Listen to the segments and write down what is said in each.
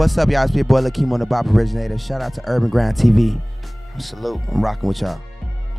What's up, y'all? It's your boy Lakeem on the Bop Originator. Shout out to Urban Grind TV. Salute. I'm rocking with y'all.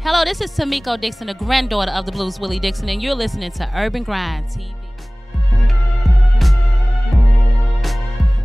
Hello, this is Tamiko Dixon, the granddaughter of the Blues Willie Dixon, and you're listening to Urban Grind TV.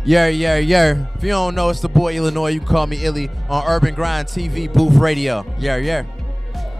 Yeah, yeah, yeah. If you don't know, it's the boy Illinois. You can call me Illy on Urban Grind TV Booth Radio. Yeah, yeah.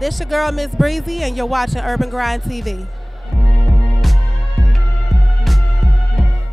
This your girl, Miss Breezy, and you're watching Urban Grind TV.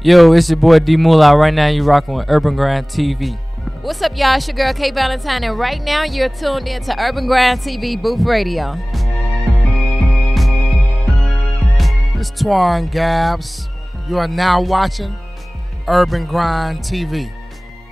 Yo, it's your boy D Moolah. Right now, you're rocking with Urban Grind TV. What's up, y'all? It's your girl K Valentine, and right now you're tuned in to Urban Grind TV Booth Radio. It's Twan Gabs. You are now watching Urban Grind TV.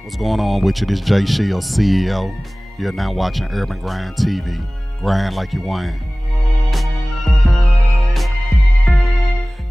What's going on with you? This is Jay Shield, CEO. You're now watching Urban Grind TV. Grind like you want.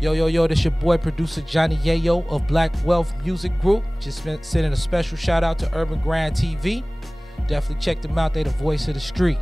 Yo, yo, yo, this your boy producer Johnny Yayo of Black Wealth Music Group. Just been sending a special shout out to Urban Grind TV. Definitely check them out. They the voice of the street.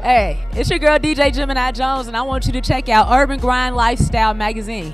Hey, it's your girl DJ Gemini Jones, and I want you to check out Urban Grind Lifestyle Magazine.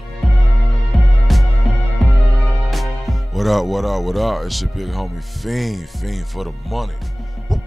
What up, what up, what up? It's your big homie Fiend, Fiend for the money.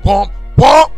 Bump, bump!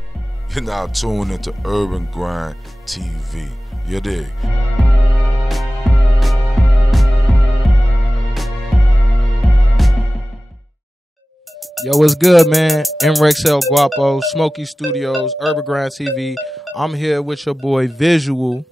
You're now tuned into Urban Grind TV. You dig? Yo, what's good, man? MREX El Guapo, Smoky Studios, Urban Grind TV. I'm here with your boy Visual,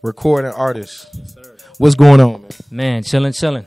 recording artist. What's going on, man? Man, chilling, chilling.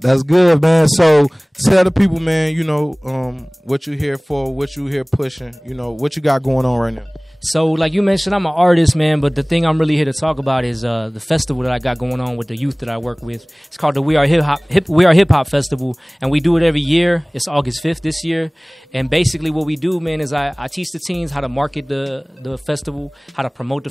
That's good, man. So tell the people, man, you know, um, what you here for, what you here pushing, you know, what you got going on right now. So, like you mentioned, I'm an artist, man. But the thing I'm really here to talk about is uh, the festival that I got going on with the youth that I work with. It's called the We Are Hip Hop Hip We Are Hip Hop Festival, and we do it every year. It's August 5th this year, and basically what we do, man, is I, I teach the teens how to market the the festival, how to promote the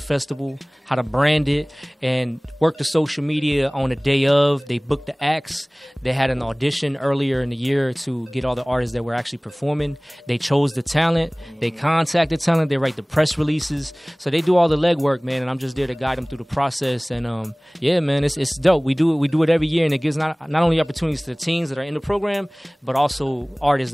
festival, how to brand it, and work the social media on the day of. They book the acts. They had an audition earlier in the year to get all the artists that were actually performing. They chose the talent. They contacted the talent. They write the press releases. So they do all the legwork, man, and I'm just there to guide them through the process. And um, yeah, man, it's it's dope. We do it we do it every year, and it gives not not only opportunities to the teens that are in the program, but also artists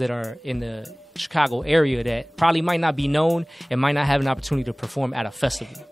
that are in the Chicago area that probably might not be known and might not have an opportunity to perform at a festival.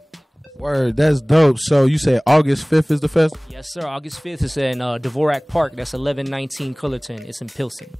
Word, that's dope. So you say August 5th is the festival? Yes, sir. August 5th is in uh, Dvorak Park. That's 1119 Cullerton. It's in Pilsen.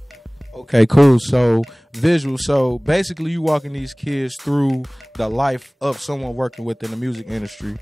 Okay, cool. So visual. So basically, you walking these kids through the life of someone working within the music industry.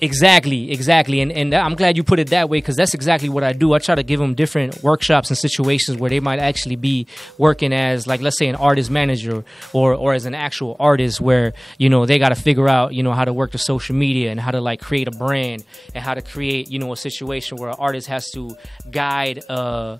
Exactly, exactly, and and I'm glad you put it that way because that's exactly what I do. I try to give them different workshops and situations where they might actually be working as, like, let's say, an artist manager or or as an actual artist, where you know they got to figure out you know how to work the social media and how to like create a brand and how to create you know a situation where an artist has to guide. uh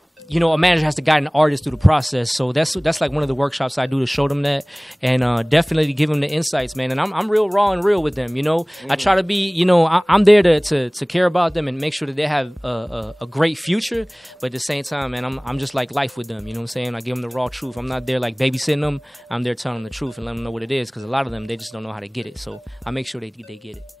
you know, a manager has to guide an artist through the process. So that's that's like one of the workshops I do to show them that, and uh, definitely give them the insights, man. And I'm I'm real raw and real with them. You know, mm-hmm. I try to be, you know, I, am there to, to to care about them and make sure that they have a, a, a, great future. But at the same time, man, I'm I'm just like life with them. You know what I'm saying? I give them the raw truth. I'm not there like babysitting them. I'm there telling them the truth and letting them know what it is because a lot of them they just don't know how to get it. So I make sure they they get it.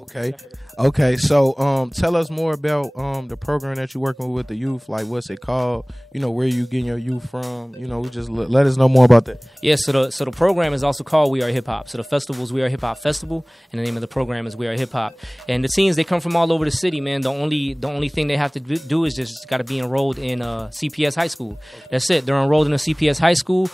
Okay. Okay. So um tell us more about um the program that you're working with the youth. Like what's it called? You know, where you getting your youth from? You know, just let, let us know more about that. Yeah, so the so the program is also called We Are Hip Hop. So the festival is We Are Hip Hop Festival and the name of the program is We Are Hip Hop. And the teens they come from all over the city, man. The only the only thing they have to do is just got to be enrolled in uh, CPS high school. That's it. They're enrolled in a CPS high school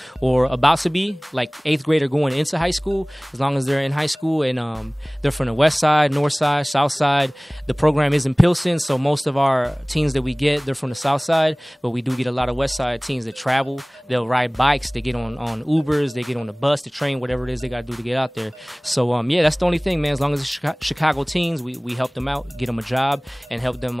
or about to be like 8th grader going into high school as long as they're in high school and um, they're from the west side, north side, south side. The program is in Pilsen, so most of our teens that we get, they're from the south side, but we do get a lot of west side teens that travel. They'll ride bikes, they get on, on Ubers, they get on the bus, the train, whatever it is they got to do to get out there. So, um, yeah, that's the only thing, man. As long as it's Chicago teens, we, we help them out, get them a job, and help them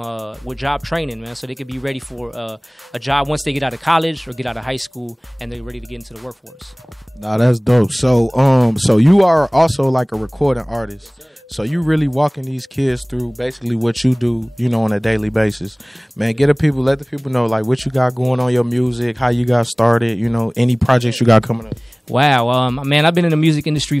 uh, with job training, man, so they can be ready for uh, a job once they get out of college or get out of high school and they're ready to get into the workforce. Nah, that's dope. So, um, so you are also like a recording artist. So you really walking these kids through basically what you do, you know, on a daily basis. Man, get the people, let the people know like what you got going on your music, how you got started, you know, any projects you got coming up. Wow, um, man, I've been in the music industry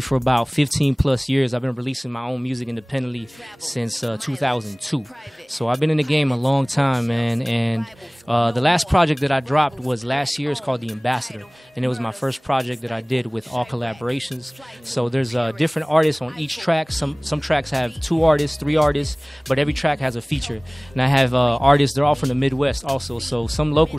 for about 15 plus years. I've been releasing my own music independently since uh, 2002. So I've been in the game a long time, man. And uh, the last project that I dropped was last year. It's called The Ambassador, and it was my first project that I did with all collaborations. So there's uh, different artists on each track. Some some tracks have two artists, three artists, but every track has a feature. And I have uh, artists. They're all from the Midwest also. So some local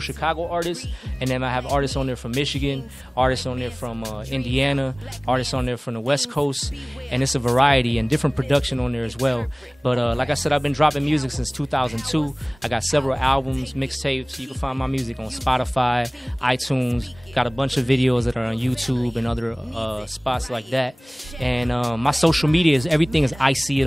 Chicago artists, and then I have artists on there from Michigan, artists on there from uh, Indiana, artists on there from the West Coast, and it's a variety and different production on there as well. But uh, like I said, I've been dropping music since 2002. I got several albums, mixtapes. So you can find my music on Spotify, iTunes. Got a bunch of videos that are on YouTube and other uh, spots like that. And um, my social media is everything is I see it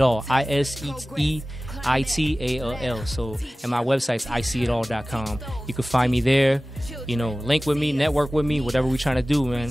all. I S E E I T A L L. So, and my website's iseeitall.com. You can find me there. You know, link with me, network with me, whatever we're trying to do, man.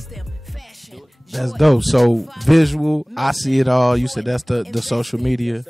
That's dope. So visual, I see it all. You said that's the the social media.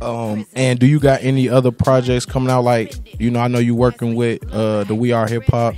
Um, and do you got any other projects coming out? Like, you know, I know you working with uh the We Are Hip Hop,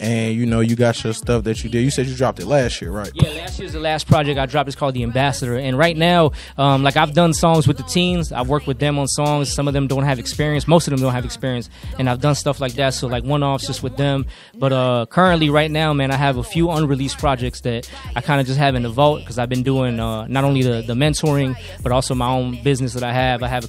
and you know you got your stuff that you did. You said you dropped it last year, right? Yeah, last year's the last project I dropped. It's called The Ambassador. And right now, um, like I've done songs with the teens. I've worked with them on songs. Some of them don't have experience. Most of them don't have experience. And I've done stuff like that. So like one offs just with them. But uh, currently, right now, man, I have a few unreleased projects that I kind of just have in the vault because I've been doing uh, not only the, the mentoring, but also my own business that I have. I have a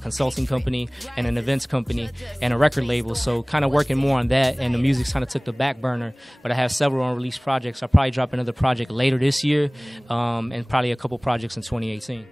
consulting company and an events company and a record label. So kind of working more on that. And the music kind of took the back burner. But I have several unreleased projects. I'll probably drop another project later this year um, and probably a couple projects in 2018.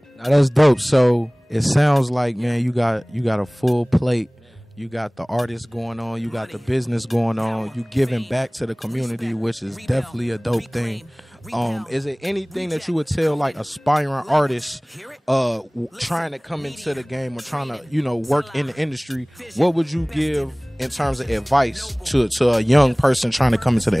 Now that's dope. So it sounds like man, you got you got a full plate. You got the artist going on. You got the business going on. You giving back to the community, which is definitely a dope thing. Um, is there anything that you would tell like aspiring artists uh w- trying to come into the game or trying to you know work in the industry? What would you give in terms of advice to to a young person trying to come into the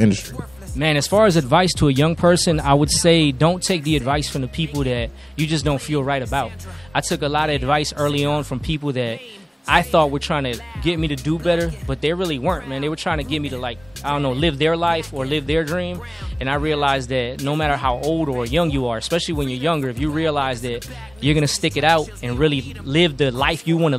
industry? Man, as far as advice to a young person, I would say don't take the advice from the people that you just don't feel right about. I took a lot of advice early on from people that I thought were trying to get me to do better, but they really weren't, man. They were trying to get me to like, I don't know, live their life or live their dream. And I realized that no matter how old or young you are, especially when you're younger, if you realize that you're gonna stick it out and really live the life you want to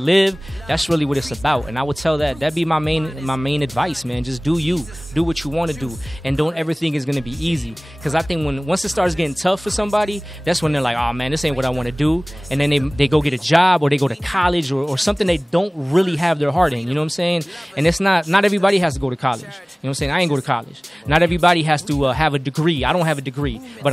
live, that's really what it's about. And I would tell that that'd be my main my main advice, man. Just do you, do what you want to do, and don't ever think it's gonna be easy. Because I think when once it starts getting tough for somebody, that's when they're like, oh man, this ain't what I want to do, and then they they go get a job or they go to college or, or something they don't really have their heart in. You know what I'm saying? And it's not not everybody has to go to college. You know I'm saying? I ain't go to college. Not everybody has to uh, have a degree. I don't have a degree, but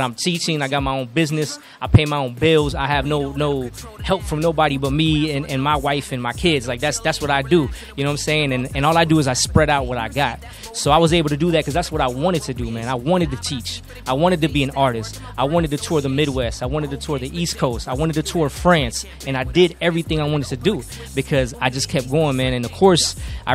I'm teaching. I got my own business. I pay my own bills. I have no no help from nobody but me and, and my wife and my kids. Like that's that's what I do. You know what I'm saying? And and all I do is I spread out what I got. So I was able to do that because that's what I wanted to do, man. I wanted to teach. I wanted to be an artist. I wanted to tour the Midwest. I wanted to tour the East Coast. I wanted to tour France, and I did everything I wanted to do because I just kept going, man. And of course, I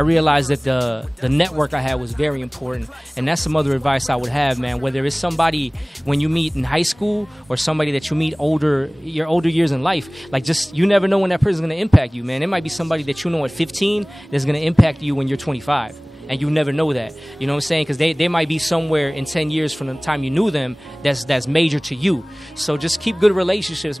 realized that the the network I had was very important, and that's some other advice I would have, man. Whether it's somebody when you meet in high school or somebody that you meet older your older years in life, like just you never know when that person's gonna impact you, man. It might be somebody that you know at 15 that's gonna impact you when you're 25 and you never know that. You know what I'm saying? Because they, they might be somewhere in 10 years from the time you knew them that's that's major to you. So just keep good relationships,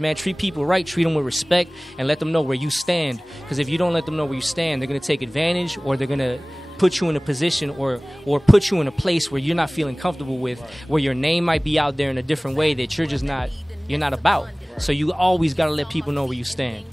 man. Treat people right, treat them with respect, and let them know where you stand. Because if you don't let them know where you stand, they're gonna take advantage or they're gonna put you in a position or or put you in a place where you're not feeling comfortable with, where your name might be out there in a different way that you're just not you're not about. So you always gotta let people know where you stand.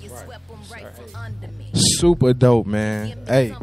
Super dope, man. Hey,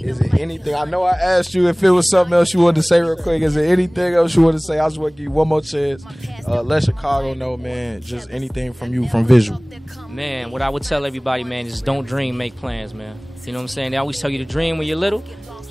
is it anything? I know I asked you if it was something else you wanted to say real quick. Is there anything else you want to say? I just want to give you one more chance. Uh, let Chicago know, man. Just anything from you, from visual. Man, what I would tell everybody, man, is don't dream, make plans, man. You know what I'm saying? They always tell you to dream when you're little.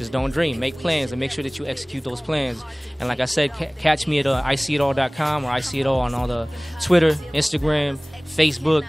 Just don't dream. Make plans and make sure that you execute those plans. And like I said, ca- catch me at uh, iseeitall.com or I see it all on all the Twitter, Instagram, Facebook,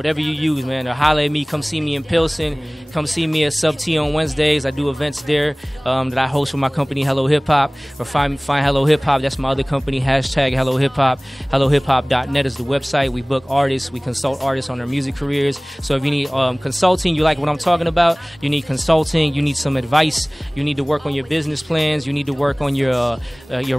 whatever you use, man. Or holler at me. Come see me in Pilsen. Come see me at Sub T on Wednesdays. I do events there um, that I host for my company, Hello Hip Hop. Or find find Hello Hip Hop. That's my other company. Hashtag Hello Hip Hop. HelloHipHop.net is the website. We book artists. We consult artists on their music careers. So if you need um, consulting, you like what I'm talking about. You need consulting. You need some advice. You need to work on your business plans. You need to work on your uh, uh, your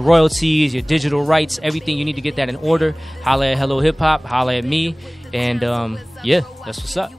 royalties, your digital rights, everything. You need to get that in order. Holla at Hello Hip Hop. Holla at me. And um, yeah, that's what's up.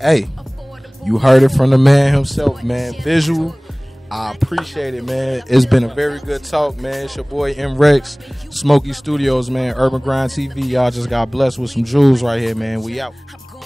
Hey, you heard it from the man himself, man. Visual. I appreciate it, man. It's been a very good talk, man. It's your boy M Rex, Smoky Studios, man. Urban Grind TV. Y'all just got blessed with some jewels right here, man. We out.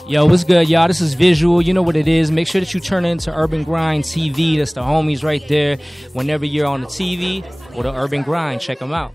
Yo, what's good, y'all? This is Visual. You know what it is. Make sure that you turn into Urban Grind TV. That's the homies right there. Whenever you're on the TV or the Urban Grind, check them out.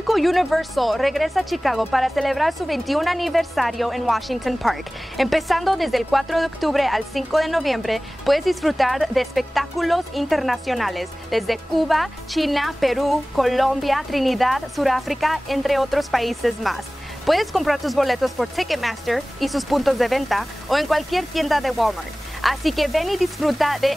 Circo Universal regresa a Chicago para celebrar su 21 aniversario en Washington Park. Empezando desde el 4 de octubre al 5 de noviembre, puedes disfrutar de espectáculos internacionales desde Cuba, China, Perú, Colombia, Trinidad, Sudáfrica, entre otros países más. Puedes comprar tus boletos por Ticketmaster y sus puntos de venta o en cualquier tienda de Walmart. Así que ven y disfruta de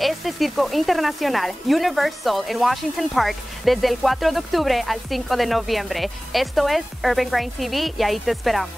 este circo internacional Universal en Washington Park desde el 4 de octubre al 5 de noviembre. Esto es Urban Grind TV y ahí te esperamos.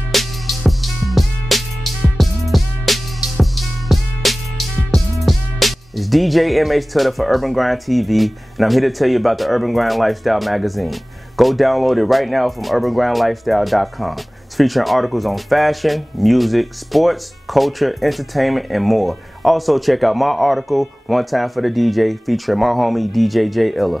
DJ MH Tutter for Urban Grind TV, and I'm here to tell you about the Urban Grind Lifestyle magazine. Go download it right now from urbangrindlifestyle.com. It's featuring articles on fashion, music, sports, culture, entertainment, and more. Also, check out my article, One Time for the DJ, featuring my homie DJ J Illa.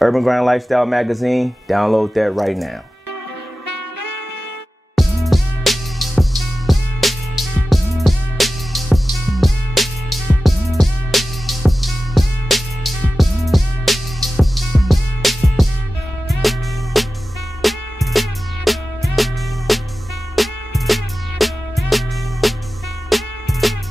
Urban Grind Lifestyle magazine, download that right now.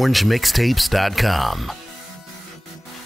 OrangeMixtapes.com.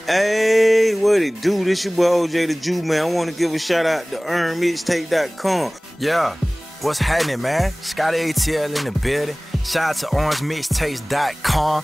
Hey, what it do? This your boy OJ da Juiceman. I want to give a shout out to earnmixtape.com. Yeah, what's happening, man? Scotty ATL in the building. Shout out to orangemixtapes.com.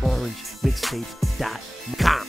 OrangeMixtapes.com.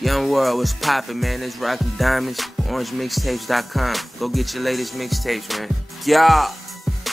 Young World, what's poppin', man? It's Rocky Diamonds, orangemixtapes.com. Go get your latest mixtapes, man. Yeah.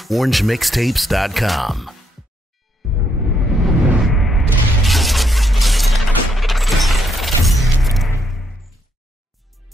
OrangeMixtapes.com.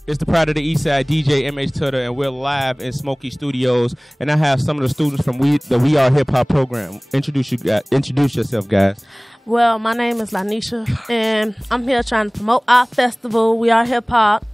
It's the Pride of the East Side, DJ MH Tutter, and we're live in Smoky Studios. And I have some of the students from we, the We Are Hip Hop program. Introduce you, guys, introduce yourself, guys. Well, my name is Lanisha, and I'm here trying to promote our festival. We are hip hop.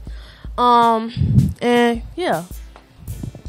Um, and yeah.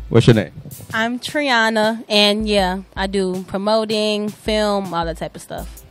What's your name? I'm Triana, and yeah, I do promoting, film, all that type of stuff.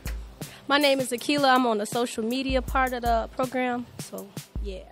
My name is Akila. I'm on the social media part of the program. So, yeah.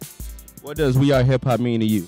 What does We Are Hip Hop mean to you?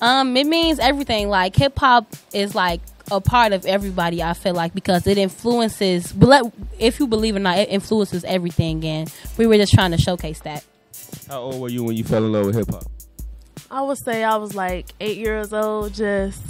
Um, it means everything. Like hip hop is like a part of everybody. I feel like because it influences. But if you believe it or not, it influences everything. And we were just trying to showcase that. How old were you when you fell in love with hip hop? I would say I was like eight years old, just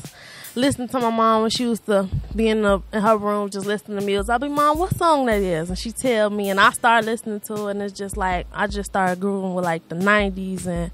listening to my mom when she used to be in, the, in her room just listening to music. I'd be, Mom, what song that is? And she tell me, and I start listening to it, and it's just like, I just started grooving with like the 90s and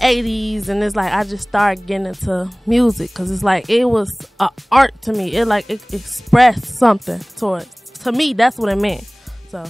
80s, and it's like, I just started getting into music, because it's like, it was a art to me. It like, it expressed something towards, to me, that's what it meant. So.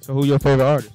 So who your favorite artist?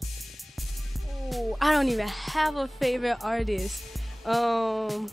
Ooh, I don't even have a favorite artist. Um,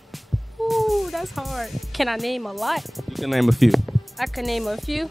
ooh, that's hard. Can I name a lot? You can name a few. I can name a few.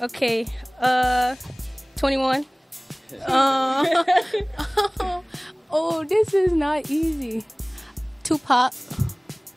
Okay, uh, 21. Uh, oh, this is not easy. Tupac.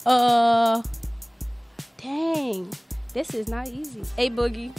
Uh, dang, this is not easy. A Boogie.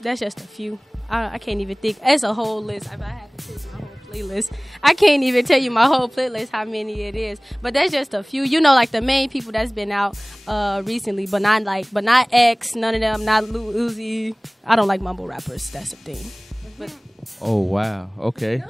That's just a few. I, I can't even think. It's a whole list. I, I have to choose my whole playlist. I can't even tell you my whole playlist how many it is. But that's just a few. You know, like the main people that's been out uh, recently, but not like, but not X. None of them. Not Lil Uzi. I don't like mumble rappers. That's the thing. But Oh wow. Okay.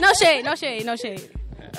no shade, no shade, no shade.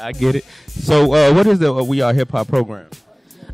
I get it. So uh, what is the uh, We Are Hip Hop program?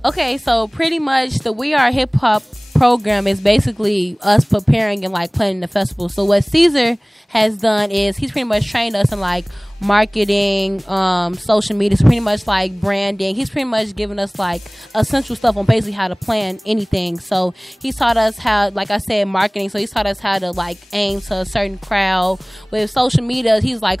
Okay, so pretty much the We Are Hip Hop program is basically us preparing and like planning the festival. So what Caesar has done is he's pretty much trained us in like marketing, um, social media, so pretty much like branding. He's pretty much given us like essential stuff on basically how to plan anything. So he's taught us how, like I said, marketing. So he's taught us how to like aim to a certain crowd. With social media, he's like,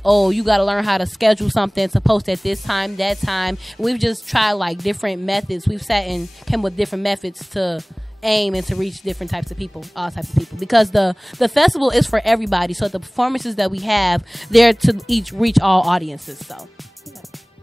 oh, you got to learn how to schedule something to post at this time, that time. We've just tried like different methods. We've sat and came with different methods to aim and to reach different types of people, all types of people. Because the the festival is for everybody. So the performances that we have, they're to each reach all audiences. So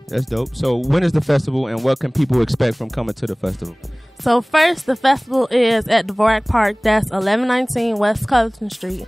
That's dope. So when is the festival, and what can people expect from coming to the festival? So first, the festival is at Dvorak Park. That's 1119 West Cullerton Street,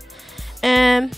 and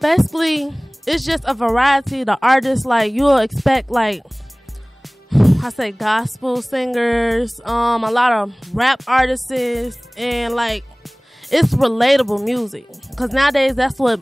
basically, it's just a variety. The artists like you'll expect like I say gospel singers, um, a lot of rap artists, and like it's relatable music. Cause nowadays that's what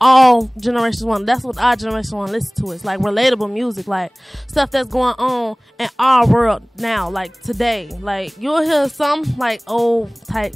all generations want. That's what our generation want to listen to. It's like relatable music, like stuff that's going on in our world now, like today. Like you'll hear some like old type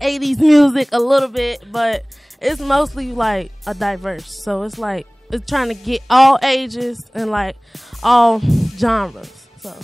80s music a little bit, but it's mostly like a diverse. So it's like it's trying to get all ages and like all genres. So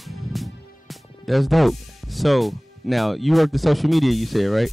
That's dope. So now you work the social media, you said, right?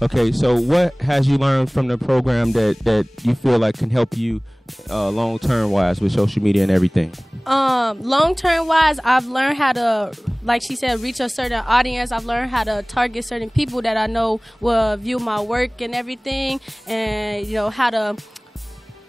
Okay. So what has you learned from the program that that you feel like can help you uh, long term wise with social media and everything? Um, long term wise, I've learned how to, like she said, reach a certain audience. I've learned how to target certain people that I know will view my work and everything, and you know how to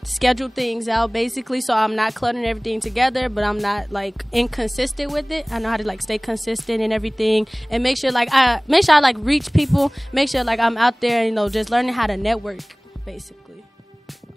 schedule things out basically so I'm not cluttering everything together but I'm not like inconsistent with it. I know how to like stay consistent and everything and make sure like I make sure I like reach people, make sure like I'm out there, you know, just learning how to network basically.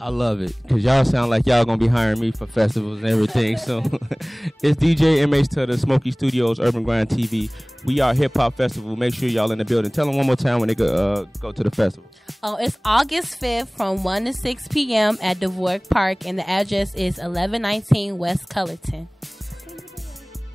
I love it because y'all sound like y'all gonna be hiring me for festivals and everything. so it's DJ MH to the Smoky Studios, Urban Grind TV. We are Hip Hop Festival. Make sure y'all in the building. Tell them one more time when they go uh, go to the festival. Oh, it's August 5th from 1 to 6 p.m. at Dvorak Park, and the address is 1119 West Cullerton.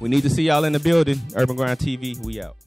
We need to see y'all in the building. Urban Grind TV. We out.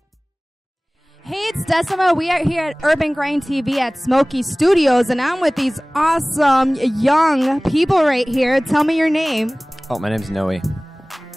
Hey, it's Decima. We are here at Urban Grind TV at Smoky Studios, and I'm with these awesome young people right here. Tell me your name. Oh, my name's Noe.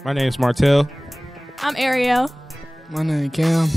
My name's Martell. I'm Ariel. My name is Cam.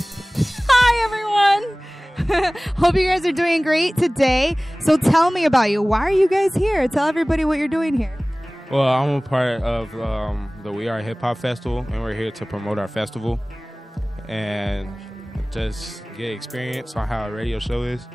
Hi, everyone. Hope you guys are doing great today. So tell me about you. Why are you guys here? Tell everybody what you're doing here. Well, I'm a part of um, the We Are Hip Hop Festival, and we're here to promote our festival and just get experience on how a radio show is.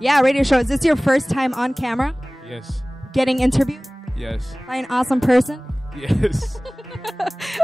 Yeah, radio show. Is this your first time on camera? Yes. Getting interviewed Yes. by an awesome person? Yes.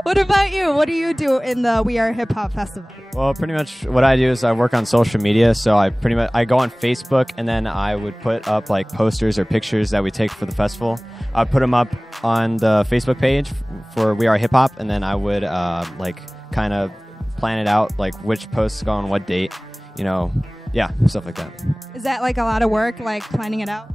What about you? What do you do in the We Are Hip Hop Festival? Well, pretty much what I do is I work on social media. So I pretty much I go on Facebook and then I would put up like posters or pictures that we take for the festival. I'd put them up on the Facebook page for We Are Hip Hop, and then I would uh, like kind of plan it out, like which posts go on what date. You know, yeah, stuff like that. Is that like a lot of work, like planning it out?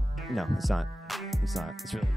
No, it's not. It's not. It's really.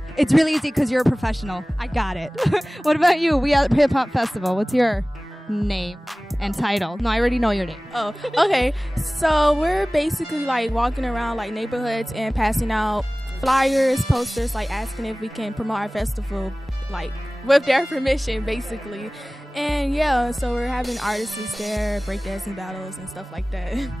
It's really easy because you're a professional. I got it. what about you? We at Hip Hop Festival. What's your name and title? No, I already know your name. Oh, okay. So we're basically like walking around like neighborhoods and passing out flyers, posters, like asking if we can promote our festival, like with their permission, basically. And yeah, so we're having artists there, breakdancing battles and stuff like that.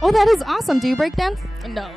Oh, that is awesome. Do you breakdance? No.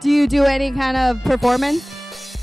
Do you do any kind of performance?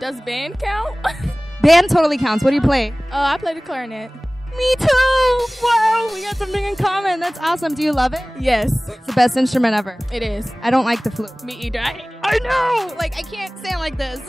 Does band count? Band totally counts. What do you play? Oh, I play the clarinet. Me too. Wow, we got something in common. That's awesome. Do you love it? Yes. It's the best instrument ever. It is. I don't like the flute. Me either. I, I know. Like I can't stand like this.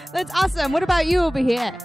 That's awesome. What about you over here?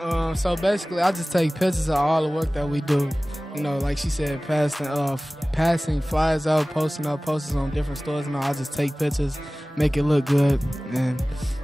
Um, so basically, I just take pictures of all the work that we do. You know, like she said, passing uh, passing flyers out, posting up posters on different stores, and all. I just take pictures, make it look good, and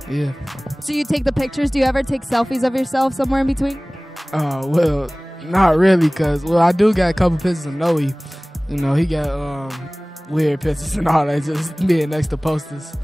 yeah. So you take the pictures. Do you ever take selfies of yourself somewhere in between? Uh, well, not really, cause well, I do got a couple pictures of Noe. You know, he got um weird pictures and all that, just being next to posters.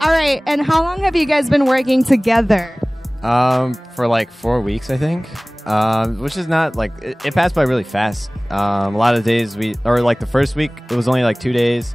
All right. And how long have you guys been working together? Um, for like four weeks, I think. um, which is not like it, it passed by really fast. Um, a lot of days we, or like the first week, it was only like two days,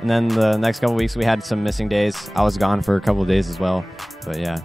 and then the next couple weeks we had some missing days. I was gone for a couple of days as well, but yeah.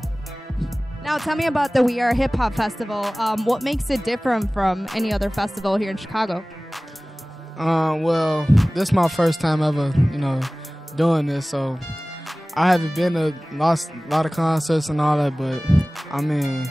Now, tell me about the We Are Hip Hop Festival. Um, what makes it different from any other festival here in Chicago? Um, well, this is my first time ever, you know, doing this, so I haven't been to lost a lot of concerts and all that, but I mean,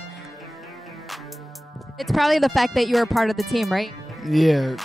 It's probably the fact that you were part of the team, right? yeah,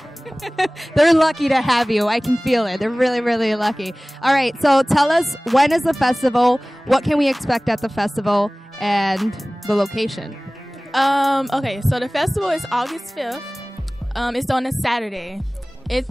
They're lucky to have you. I can feel it. They're really, really lucky. All right, so tell us when is the festival? What can we expect at the festival? And the location. Um, okay, so the festival is August 5th. Um, it's on a Saturday. It,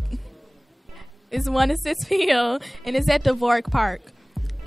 it's 1 to 6 p.m. and it's at the Vork Park.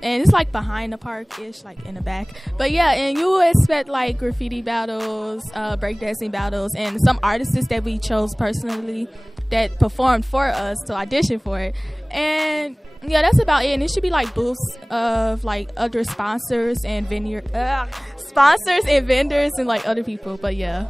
And it's like behind the park ish, like in the back. But yeah, and you expect like graffiti battles, uh, breakdancing battles, and some artists that we chose personally that performed for us to audition for it. And yeah, that's about it. And it should be like booths of like other sponsors and vineyard uh, sponsors and vendors and like other people. But yeah.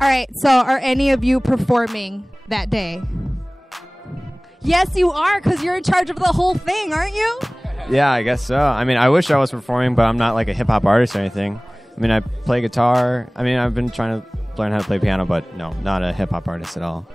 All right, so are any of you performing that day? Yes, you are, because you're in charge of the whole thing, aren't you? Yeah, I guess so. I mean, I wish I was performing, but I'm not like a hip hop artist or anything. I mean, I play guitar. I mean, I've been trying to learn how to play piano, but no, not a hip hop artist at all.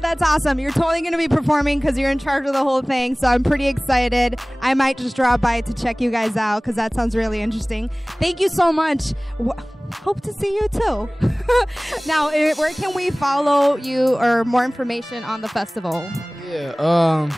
That's awesome. You're totally going to be performing because you're in charge of the whole thing. So I'm pretty excited. I might just drop by to check you guys out because that sounds really interesting. Thank you so much. W- hope to see you too. now, eh, where can we follow you or more information on the festival? yeah. Um,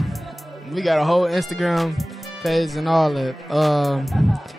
we got a whole Instagram page and all that, um,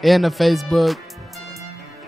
and the Facebook,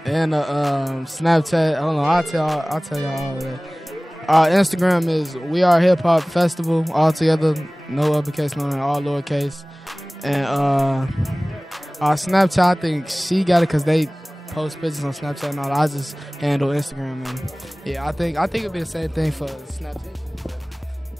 and the um, Snapchat. I don't know. I'll tell. I'll tell y'all all of that. Our Instagram is We Are Hip Hop Festival, all together, no uppercase, no all lowercase. And uh, our Snapchat, I think she got it because they post pictures on Snapchat and all. I just handle Instagram and yeah, I think I think it'd be the same thing for Snapchat.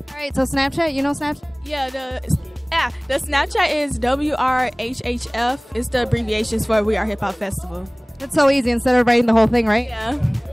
All right, so Snapchat, you know Snapchat? Yeah, the yeah, the Snapchat is WRHHF. It's the abbreviations for We Are Hip Hop Festival. It's so easy instead of writing the whole thing, right? Yeah.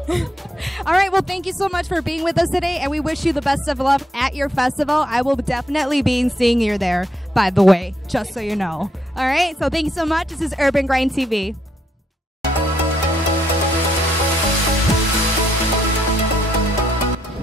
All right, well, thank you so much for being with us today, and we wish you the best of luck at your festival. I will definitely be seeing you there, by the way, just so you know. All right, so thank you so much. This is Urban Grind TV.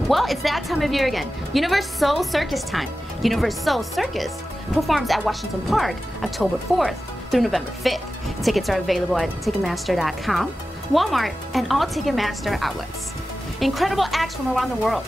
Well, it's that time of year again. Universal Soul Circus time. Universal Soul Circus performs at Washington Park October 4th through November 5th. Tickets are available at Ticketmaster.com, Walmart, and all Ticketmaster outlets. Incredible acts from around the world.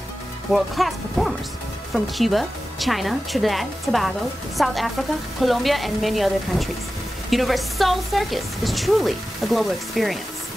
World-class performers from Cuba, China, Trinidad, Tobago, South Africa, Colombia, and many other countries. Universal Circus is truly a global experience.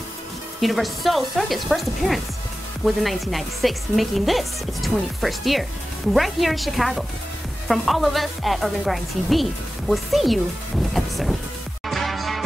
Universal Circus' first appearance was in 1996, making this its 21st year, right here in Chicago. From all of us at Urban Grind TV, we'll see you at the circus.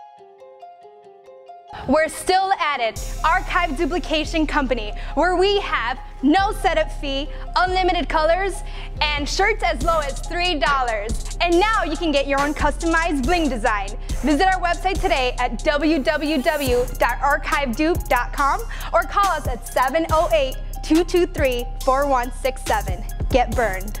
We're still at it, Archive Duplication Company, where we have no setup fee, unlimited colors, and shirts as low as $3. And now you can get your own customized bling design. Visit our website today at www.archivedupe.com or call us at 708 223 4167. Get burned.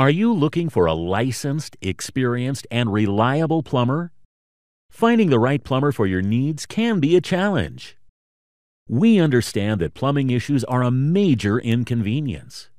Are you looking for a licensed, experienced, and reliable plumber? Finding the right plumber for your needs can be a challenge. We understand that plumbing issues are a major inconvenience.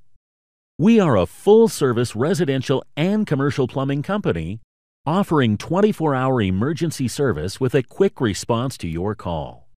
We are a full service residential and commercial plumbing company offering 24 hour emergency service with a quick response to your call.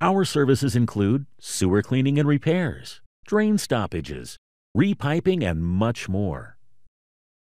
Our services include sewer cleaning and repairs, drain stoppages, repiping, and much more.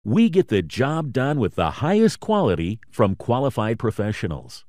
We get the job done with the highest quality from qualified professionals.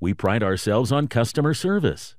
We pride ourselves on customer service.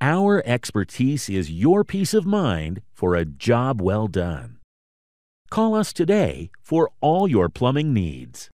Our expertise is your peace of mind for a job well done. Call us today for all your plumbing needs.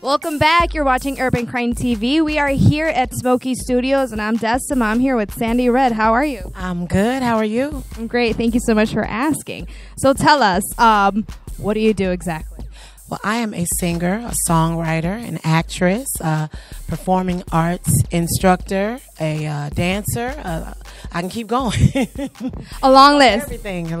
Welcome back. You're watching Urban Grind TV. We are here at Smoky Studios, and I'm Decima. I'm here with Sandy Redd. How are you? I'm good. How are you? I'm great. Thank you so much for asking. So tell us, um, what do you do exactly? Well, I am a singer, a songwriter, an actress, a performing arts instructor, a uh, dancer. Uh, I can keep going. A long list. Everything, a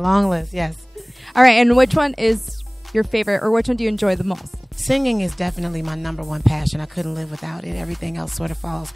long list, yes. All right, and which one is your favorite, or which one do you enjoy the most? Singing is definitely my number one passion. I couldn't live without it. Everything else sort of falls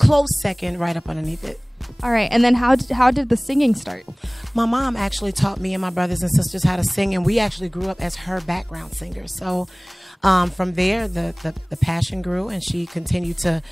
close second, right up underneath it. All right, and then how did, how did the singing start? My mom actually taught me and my brothers and sisters how to sing, and we actually grew up as her background singers. So um, from there, the, the, the passion grew, and she continued to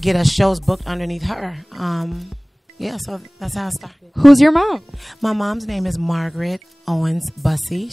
get us shows booked underneath her. Um, yeah, so that's how it started. Who's your mom? My mom's name is Margaret Owens Bussey.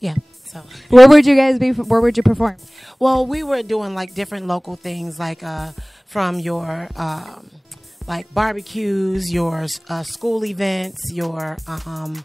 Yeah, so. Where would you guys be? Where would you perform? Well, we were doing like different local things, like uh, from your um, like barbecues, your uh, school events, your um,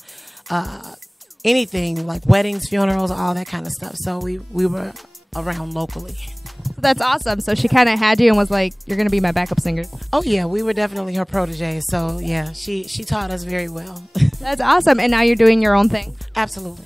uh, anything like weddings, funerals, all that kind of stuff. So we we were around locally. That's awesome. So she kind of had you and was like, "You're gonna be my backup singer." Oh yeah, we were definitely her protege. So yeah, she she taught us very well. That's awesome. And now you're doing your own thing. Absolutely.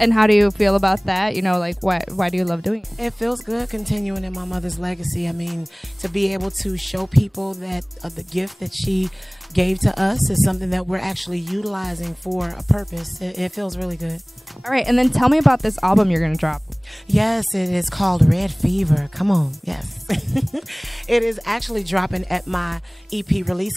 And how do you feel about that? You know, like why why do you love doing it? It feels good continuing in my mother's legacy. I mean, to be able to show people that uh, the gift that she gave to us is something that we're actually utilizing for a purpose. It, it feels really good. All right, and then tell me about this album you're gonna drop. Yes, it is called Red Fever. Come on, yes. it is actually dropping at my EP release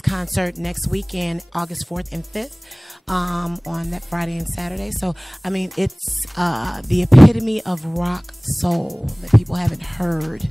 concert next weekend, August 4th and 5th um, on that Friday and Saturday. So, I mean, it's uh, the epitome of rock soul that people haven't heard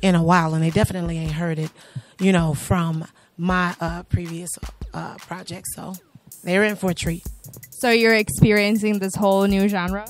in a while, and they definitely ain't heard it, you know, from my uh, previous uh, project. So, they're in for a treat. So you're experiencing this whole new genre?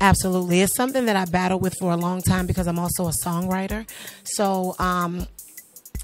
Absolutely. It's something that I battled with for a long time because I'm also a songwriter. So, um,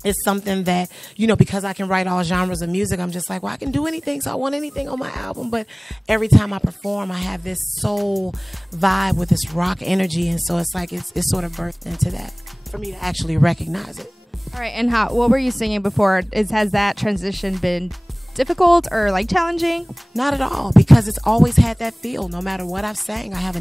it's something that you know because I can write all genres of music. I'm just like, well, I can do anything, so I want anything on my album. But every time I perform, I have this soul vibe with this rock energy, and so it's like it's it's sort of birthed into that for me to actually recognize it. All right, and how? What were you singing before? Is has that transition been difficult or like challenging? Not at all, because it's always had that feel. No matter what I've sang, I have a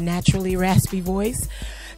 naturally raspy voice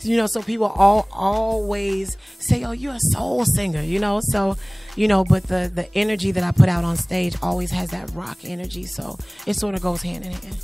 you know so people all always say oh you're a soul singer you know? So you know but the the energy that i put out on stage always has that rock energy so it sort of goes hand in hand.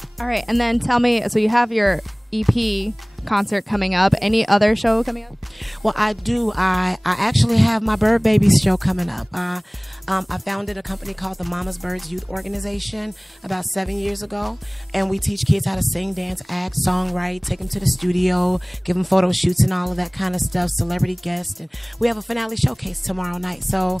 All right and then tell me so you have your ep concert coming up any other show coming up well i do i i actually have my bird babies show coming up uh, um, I founded a company called the Mama's Birds Youth Organization about seven years ago, and we teach kids how to sing, dance, act, songwrite, take them to the studio, give them photo shoots and all of that kind of stuff, celebrity guests, and we have a finale showcase tomorrow night. So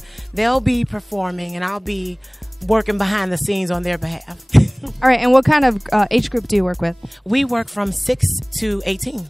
they'll be performing, and I'll be working behind the scenes on their behalf. all right, and what kind of uh, age group do you work with? We work from six to eighteen.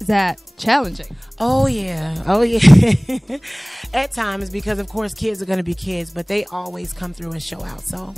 Is that challenging? Oh yeah, oh yeah. At times, because of course kids are going to be kids, but they always come through and show out. So.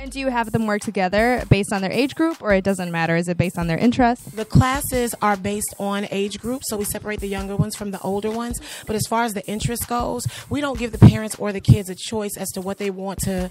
And do you have them work together based on their age group, or it doesn't matter? Is it based on their interests? The classes are based on age group, so we separate the younger ones from the older ones. But as far as the interest goes, we don't give the parents or the kids a choice as to what they want to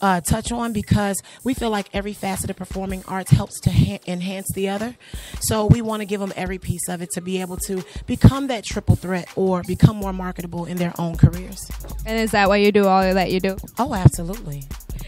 uh, touch on because we feel like every facet of performing arts helps to ha- enhance the other. So we want to give them every piece of it to be able to become that triple threat or become more marketable in their own careers. And is that why you do all that you do? Oh, absolutely.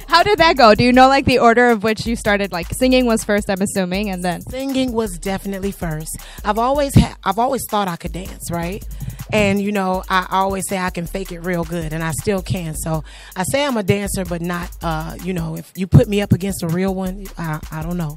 How did that go? Do you know like the order of which you started? Like singing was first, I'm assuming, and then singing was definitely first. I've always had, I've always thought I could dance, right? And you know, I always say I can fake it real good, and I still can. So I say I'm a dancer, but not, uh, you know, if you put me up against a real one, I, I don't know.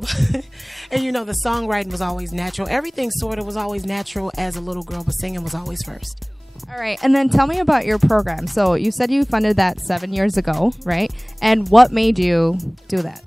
and you know, the songwriting was always natural. Everything sort of was always natural as a little girl, but singing was always first. All right, and then tell me about your program. So you said you funded that seven years ago, right? And what made you do that?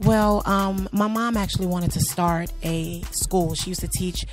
Well, um, my mom actually wanted to start a school. She used to teach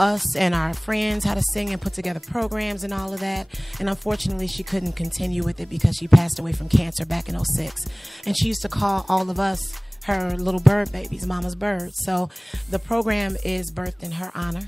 us and our friends how to sing and put together programs and all of that. And unfortunately, she couldn't continue with it because she passed away from cancer back in 06. And she used to call all of us her little bird babies, Mama's Bird. So the program is birthed in her honor.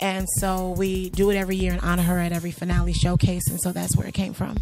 And so we do it every year and honor her at every finale showcase. And so that's where it came from.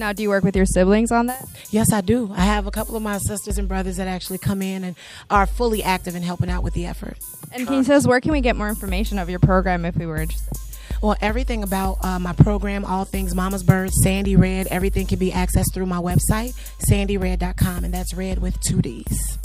Now, do you work with your siblings on that? Yes, I do. I have a couple of my sisters and brothers that actually come in and are fully active in helping out with the effort. And can you tell us where can we get more information of your program if we were interested? Well, everything about uh, my program, all things Mama's Bird, Sandy Redd, everything can be accessed through my website, sandyredd.com, and that's red with two D's.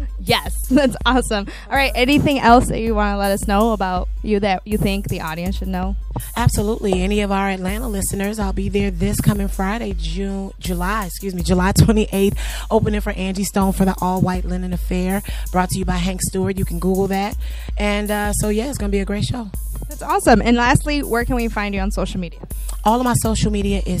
Yes, that's awesome. All right, anything else that you want to let us know about you that you think the audience should know? Absolutely. Any of our Atlanta listeners, I'll be there this coming Friday, June, July, excuse me, July 28th, opening for Angie Stone for the All White Linen Affair, brought to you by Hank Stewart. You can Google that. And uh, so, yeah, it's going to be a great show. That's awesome. And lastly, where can we find you on social media? All of my social media is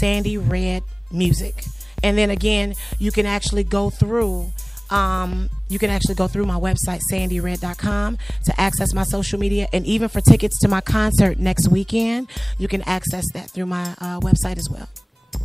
Sandy Redd Music. And then again, you can actually go through um, you can actually go through my website, sandyredd.com, to access my social media. And even for tickets to my concert next weekend, you can access that through my uh, website as well.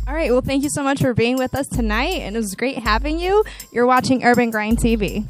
All right. Well, thank you so much for being with us tonight. And it was great having you. You're watching Urban Grind TV.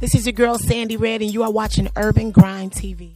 This is your girl, Sandy Redd, and you are watching Urban Grind TV.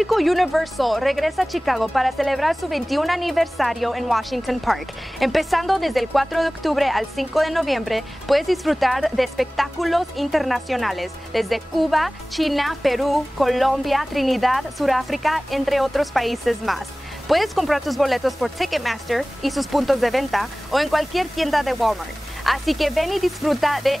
Circo Universal regresa a Chicago para celebrar su 21 aniversario en Washington Park. Empezando desde el 4 de octubre al 5 de noviembre, puedes disfrutar de espectáculos internacionales desde Cuba, China, Perú, Colombia, Trinidad, Sudáfrica, entre otros países más. Puedes comprar tus boletos por Ticketmaster y sus puntos de venta o en cualquier tienda de Walmart. Así que ven y disfruta de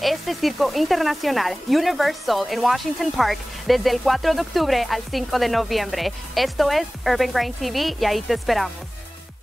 este circo internacional Universal en Washington Park desde el 4 de octubre al 5 de noviembre. Esto es Urban Grind TV y ahí te esperamos.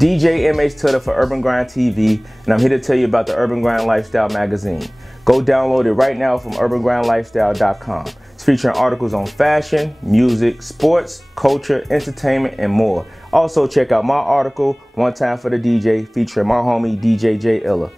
DJ MH Tutter for Urban Grind TV, and I'm here to tell you about the Urban Grind Lifestyle magazine. Go download it right now from urbangrindlifestyle.com. It's featuring articles on fashion, music, sports, culture, entertainment, and more. Also, check out my article, One Time for the DJ, featuring my homie DJ J Illa.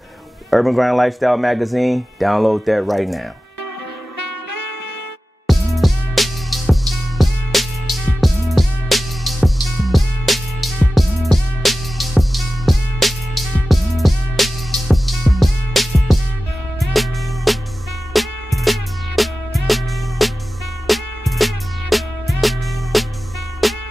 Urban Grind Lifestyle magazine, download that right now.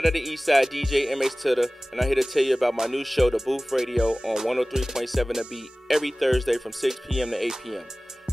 Pride of the East Side DJ MH Tutter, and I'm here to tell you about my new show, The Booth Radio, on 103.7 The Beat, every Thursday from 6 p.m. to 8 p.m.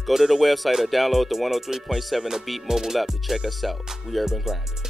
Go to the website or download the 103.7 The Beat mobile app to check us out. We Urban Grinding.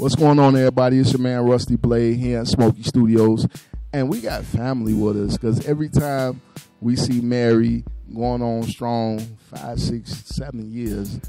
What's going on, everybody? It's your man Rusty Blade here at Smoky Studios, and we got family with us because every time we see Mary going on strong, five, six, seven years,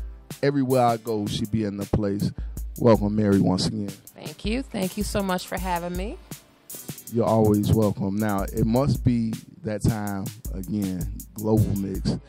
everywhere I go, she be in the place. Welcome, Mary, once again. Thank you. Thank you so much for having me. You're always welcome. Now it must be that time again. Global Mixx.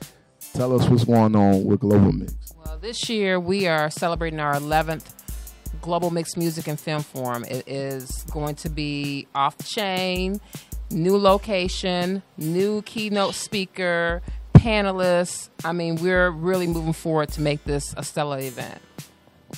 Tell us what's going on with Global Mixx. Well, this year we are celebrating our 11th Global Mixx Music and Film Forum. It is going to be off the chain, new location, new keynote speaker, panelists. I mean, we're really moving forward to make this a stellar event.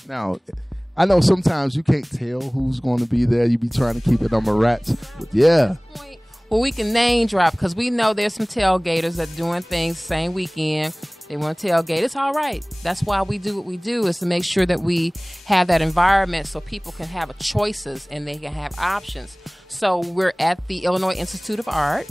Now, I know sometimes you can't tell who's going to be there. You be trying to keep it on the rats, but yeah. Well, we can name drop because we know there's some tailgaters that are doing things same weekend. They want to tailgate. It's all right. That's why we do what we do is to make sure that we have that environment so people can have a choices and they can have options. So we're at the Illinois Institute of Art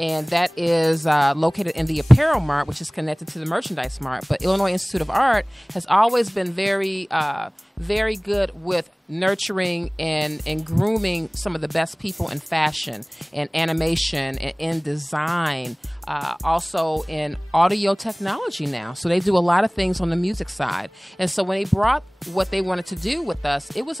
and that is uh, located in the Apparel Mart, which is connected to the Merchandise Mart. But Illinois Institute of Art has always been very, uh, very good with nurturing and, and grooming some of the best people in fashion and animation and in design, uh, also in audio technology now. So they do a lot of things on the music side. And so when they brought what they wanted to do with us, it was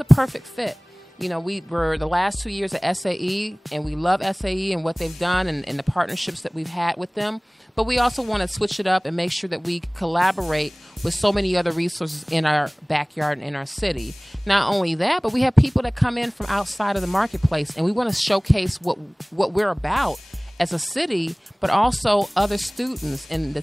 a perfect fit you know, we were the last two years at SAE, and we love SAE and what they've done and, and the partnerships that we've had with them. But we also want to switch it up and make sure that we collaborate with so many other resources in our backyard and in our city. Not only that, but we have people that come in from outside of the marketplace, and we want to showcase what what we're about as a city, but also other students and the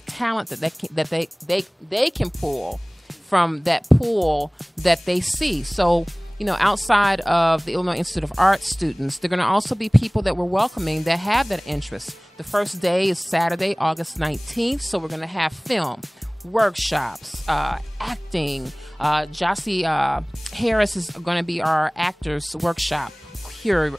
talent that they can, that they they they can pull from that pool that they see. So you know, outside of the Illinois Institute of Art students, they're going to also be people that we're welcoming that have that interest. The first day is Saturday, August 19th, so we're going to have film, workshops, uh, acting. Uh, Jossie uh, Harris is going to be our actors workshop cure,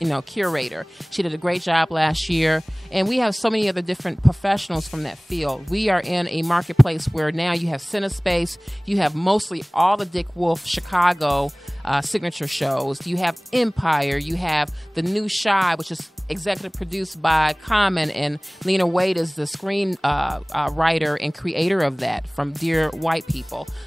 you know, curator. She did a great job last year, and we have so many other different professionals from that field. We are in a marketplace where now you have CineSpace, you have mostly all the Dick Wolf Chicago uh, signature shows. You have Empire, you have the new Chi, which is executive produced by Common, and Lena Waithe is the screen uh, uh, writer and creator of that from Dear White People.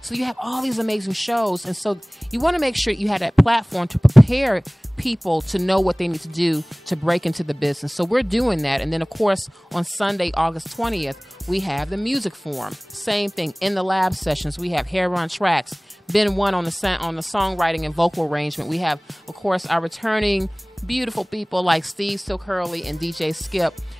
So you have all these amazing shows, and so you want to make sure you have that platform to prepare people to know what they need to do to break into the business. So we're doing that, and then of course on Sunday, August twentieth, we have the music forum. Same thing in the lab sessions. We have Hair on Tracks, Ben One on the on the songwriting and vocal arrangement. We have, of course, our returning beautiful people like Steve Silk Hurley and DJ Skip.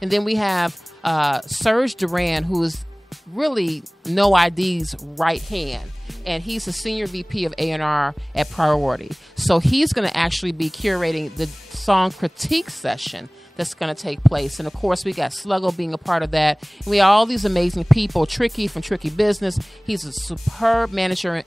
And then we have uh, Serge Duran, who is really No ID's right hand. And he's the senior VP of A&R at Priority. So he's going to actually be curating the song critique session that's going to take place. And of course, we got Sluggo being a part of that. And we have all these amazing people. Tricky from Tricky Business. He's a superb manager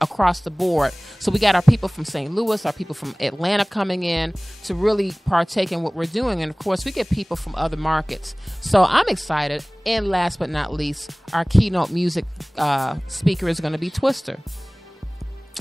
across the board. So we got our people from St. Louis, our people from Atlanta coming in to really partake in what we're doing. And of course, we get people from other markets. So I'm excited. And last but not least, our keynote music uh, speaker is going to be Twista.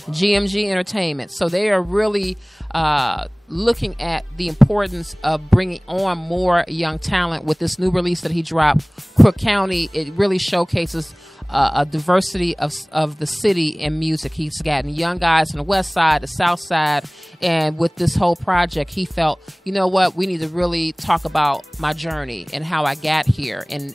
GMG Entertainment. So they are really uh, looking at the importance of bringing on more young talent with this new release that he dropped, Crook County. It really showcases uh, a diversity of, of the city in music. He's gotten young guys on the west side, the south side, and with this whole project, he felt, you know what, we need to really talk about my journey and how I got here and,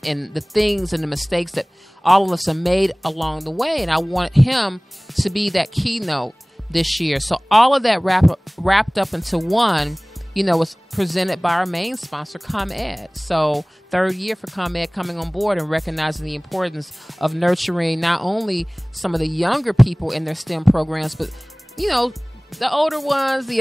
and the things and the mistakes that all of us have made along the way. And I want him to be that keynote this year. So all of that wrap, wrapped up into one, you know, was presented by our main sponsor, ComEd. So third year for ComEd coming on board and recognizing the importance of nurturing not only some of the younger people in their STEM programs, but you know, the older ones, the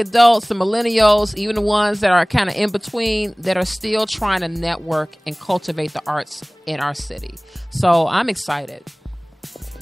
adults, the millennials, even the ones that are kind of in between that are still trying to network and cultivate the arts in our city. So I'm excited.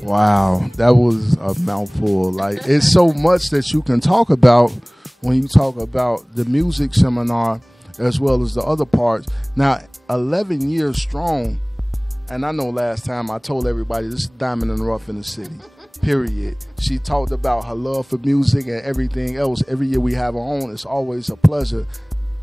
Wow, that was a mouthful. Like it's so much that you can talk about when you talk about the music seminar as well as the other parts. Now, 11 years strong, and I know last time I told everybody this is diamond the rough in the city. Period. She talked about her love for music and everything else. Every year we have her on, it's always a pleasure.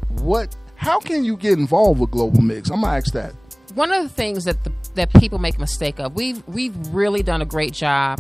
What? How can you get involved with Global Mixx? I'm gonna ask that one of the things that the, that people make mistake of, we've we've really done a great job.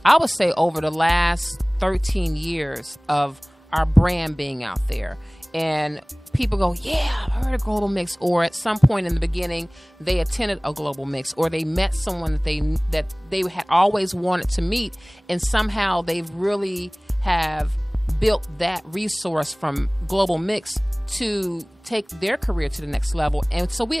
I would say over the last 13 years of our brand being out there, and people go, "Yeah, I heard of Global Mixx," or at some point in the beginning, they attended a Global Mixx, or they met someone that they that they had always wanted to meet, and somehow they've really have built that resource from Global Mixx to take their career to the next level. And so we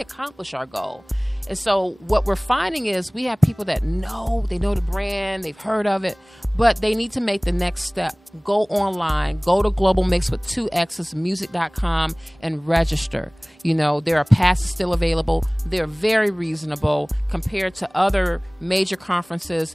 accomplish our goal. And so what we're finding is we have people that know, they know the brand, they've heard of it, but they need to make the next step. Go online, go to Global Mix with two X's music.com and register. You know, there are passes still available. They're very reasonable compared to other major conferences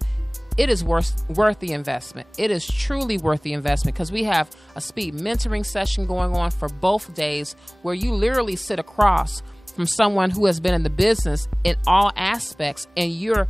it is worth worth the investment. It is truly worth the investment because we have a speed mentoring session going on for both days where you literally sit across from someone who has been in the business in all aspects and you're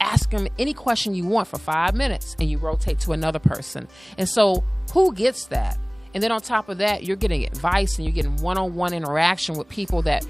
asking them any question you want for five minutes and you rotate to another person. And so who gets that? And then on top of that, you're getting advice and you're getting one-on-one interaction with people that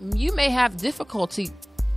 you may have difficulty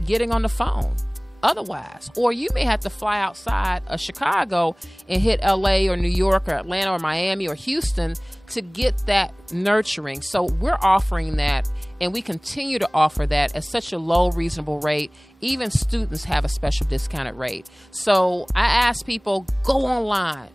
getting on the phone otherwise. Or you may have to fly outside of Chicago and hit LA or New York or Atlanta or Miami or Houston to get that nurturing. So we're offering that and we continue to offer that at such a low, reasonable rate. Even students have a special discounted rate. So I ask people go online,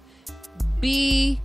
be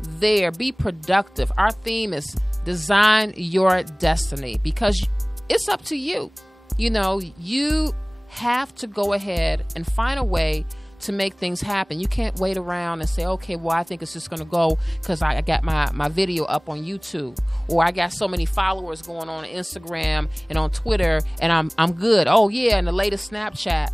there, be productive. Our theme is design your destiny because it's up to you. You know, you have to go ahead and find a way to make things happen. You can't wait around and say, okay, well, I think it's just going to go because I got my, my video up on YouTube or I got so many followers going on Instagram and on Twitter and I'm, I'm good. Oh, yeah, and the latest Snapchat.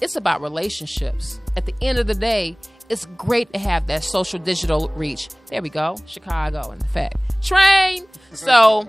It's about relationships. At the end of the day, it's great to have that social digital reach. There we go, Chicago, in fact. Train! So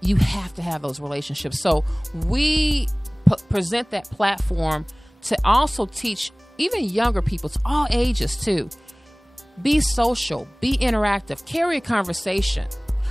you have to have those relationships. So we present that platform to also teach even younger people, to all ages too. Be social, be interactive, carry a conversation.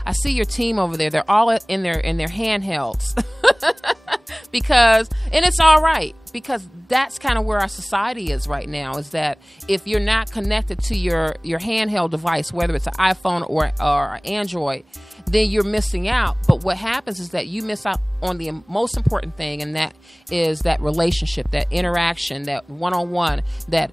I see your team over there; they're all in their in their handhelds because, and it's all right because that's kind of where our society is right now. Is that if you're not connected to your your handheld device, whether it's an iPhone or or Android, then you're missing out. But what happens is that you miss out on the most important thing, and that is that relationship, that interaction, that one on one, that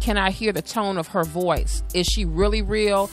can I hear the tone of her voice? Is she really real?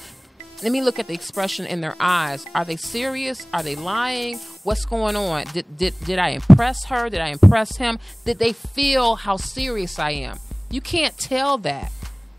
Let me look at the expression in their eyes. Are they serious? Are they lying? What's going on? Did, did, did I impress her? Did I impress him? Did they feel how serious I am? You can't tell that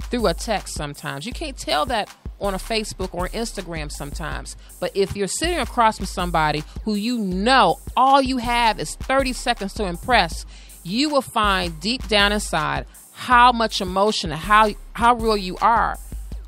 through a text sometimes. You can't tell that on a Facebook or Instagram sometimes. But if you're sitting across from somebody who you know all you have is 30 seconds to impress, you will find deep down inside how much emotion and how how real you are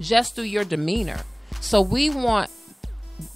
just through your demeanor. So we want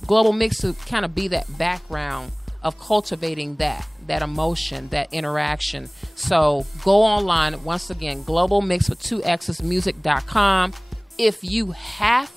Global Mixx to kind of be that background of cultivating that that emotion, that interaction. So go online once again, Global Mix with two X's music.com. If you have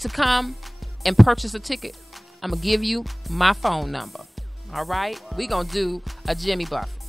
to come and purchase a ticket, I'm gonna give you my phone number. All right, we gonna do a Jimmy Buffett.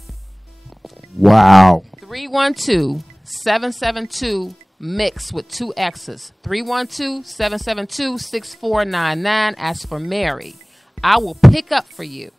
Wow. 312 772 mix with two X's. 312 772 6499. Ask for Mary. I will pick up for you.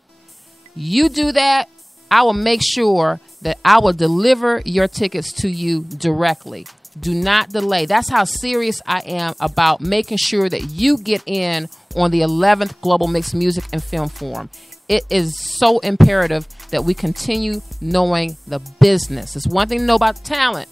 You do that, I will make sure that I will deliver your tickets to you directly. Do not delay. That's how serious I am about making sure that you get in on the 11th Global Mixx Music and Film Forum. It is so imperative that we continue knowing the business. It's one thing to know about talent,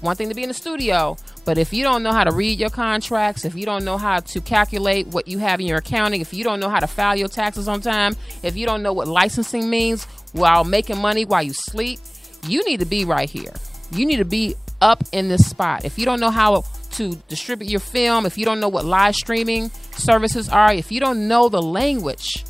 one thing to be in the studio, but if you don't know how to read your contracts, if you don't know how to calculate what you have in your accounting, if you don't know how to file your taxes on time, if you don't know what licensing means while making money while you sleep, you need to be right here. You need to be up in this spot. If you don't know how to distribute your film, if you don't know what live streaming services are, if you don't know the language,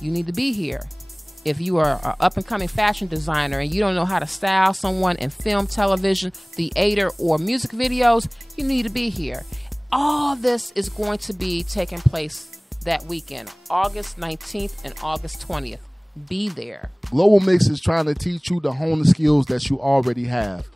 you need to be here. If you are an up and coming fashion designer and you don't know how to style someone in film, television, theater, or music videos, you need to be here. All this is going to be taking place that weekend, August 19th and August 20th. Be there. Global Mixx is trying to teach you to hone the skills that you already have.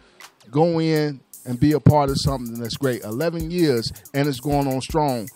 Go in and be a part of something that's great. 11 years and it's going on strong.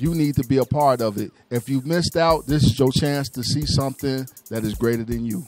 You need to be a part of it. If you missed out, this is your chance to see something that is greater than you.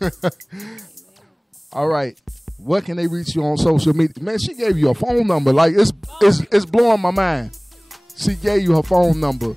All right. What can they reach you on social media? Man, she gave you a phone number. Like it's it's it's blowing my mind. She gave you her phone number.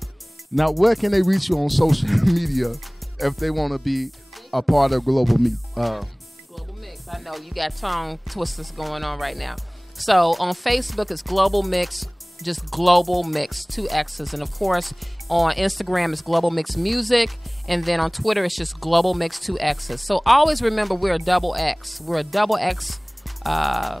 Now, where can they reach you on social media if they want to be a part of Global Meet? Uh, Global Mixx. I know you got tongue twisters going on right now. So on Facebook, it's Global Mixx, just Global Mixx, two X's. And of course, on Instagram, it's Global Mixx Music. And then on Twitter, it's just Global Mixx, two X's. So always remember we're a double X. We're a double X uh,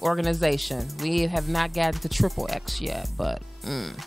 organization. We have not gotten to triple X yet, but. Mm.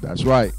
That's right.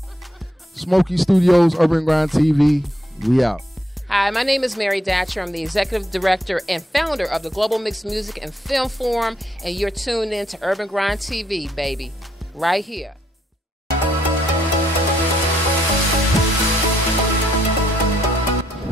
Smoky Studios, Urban Grind TV. We out. Hi, my name is Mary Datcher. I'm the executive director and founder of the Global Mixx Music and Film Forum, and you're tuned in to Urban Grind TV, baby, right here.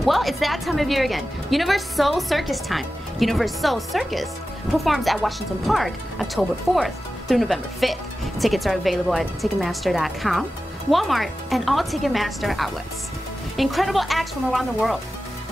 Well, it's that time of year again. UniverSoul Circus time. UniverSoul Circus performs at Washington Park October 4th through November 5th. Tickets are available at Ticketmaster.com, Walmart, and all Ticketmaster outlets. Incredible acts from around the world.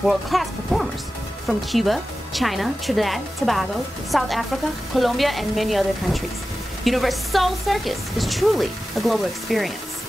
World-class performers from Cuba, China, Trinidad, Tobago, South Africa, Colombia, and many other countries. UniverSoul Circus is truly a global experience.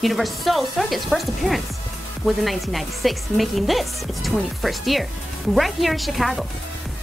UniverSoul Circus' first appearance was in 1996, making this its 21st year, right here in Chicago.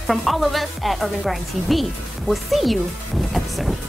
From all of us at Urban Grind TV, we'll see you at the circus.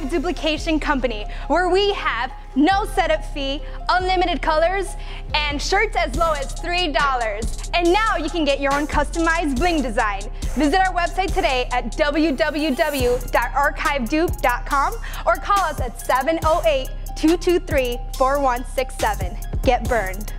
Archive Duplication Company, where we have no setup fee, unlimited colors, and shirts as low as $3. And now you can get your own customized bling design. Visit our website today at www.archivedupe.com or call us at 708 223 4167. Get burned.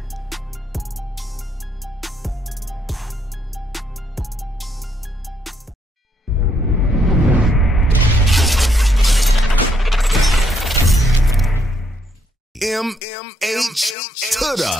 M M H to the.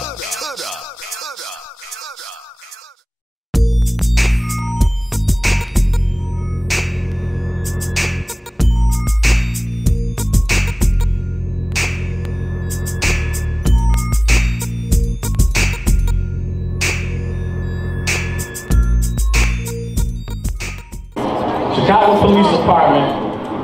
Chicago Police Department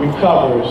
recovers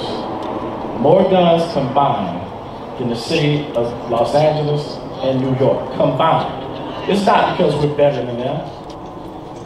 more guns combined than the city of Los Angeles and New York combined. It's not because we're better than them.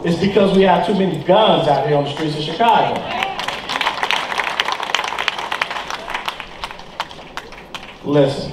It's because we have too many guns out here on the streets of Chicago. Listen,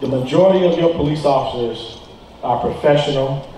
the majority of your police officers are professional,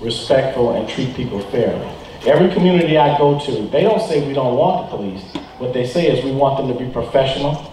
respectful, and treat people fairly. Every community I go to, they don't say we don't want the police. What they say is we want them to be professional,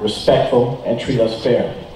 respectful, and treat us fairly.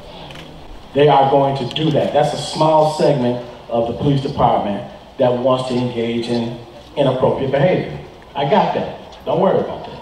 They are going to do that. That's a small segment of the police department that wants to engage in inappropriate behavior. I got that. Don't worry about that.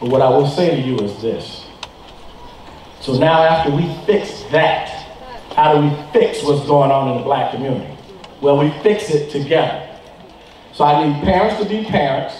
But what I will say to you is this. So now after we fix that, how do we fix what's going on in the black community? Well, we fix it together. So I need parents to be parents.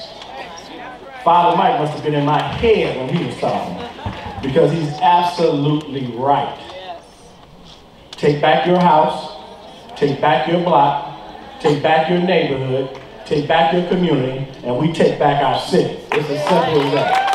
Father Mike must have been in my head when he was talking because he's absolutely right. Take back your house, take back your block, take back your neighborhood, take back your community, and we take back our city. It's as simple as that.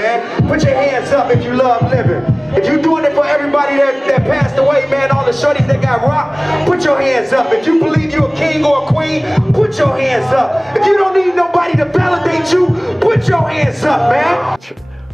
Man. Put your hands up if you love living. If you're doing it for everybody that, that passed away, man, all the shorties that got rocked, put your hands up. If you believe you're a king or a queen, put your hands up. If you don't need nobody to validate you, put your hands up, man.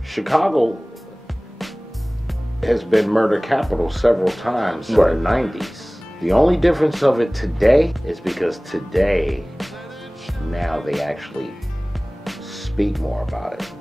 Chicago has been murder capital several times in the 90s. The only difference of it today is because today, now they actually speak more about it.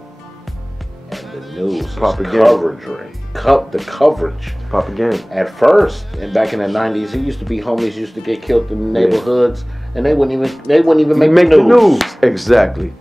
And the news is Propaganda. coverage. Co- the coverage. Propaganda. At first, and back in the 90s, it used to be homies used to get killed in the Yeah. neighborhoods, and they wouldn't even they wouldn't even make, Make the the news. news. Exactly.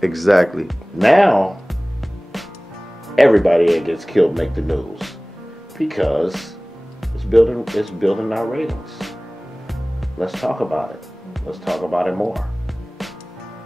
Exactly. Now, everybody that gets killed make the news because it's building it's building our ratings. Let's talk about it. Let's talk about it more.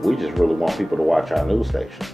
We just really want people to watch our news station.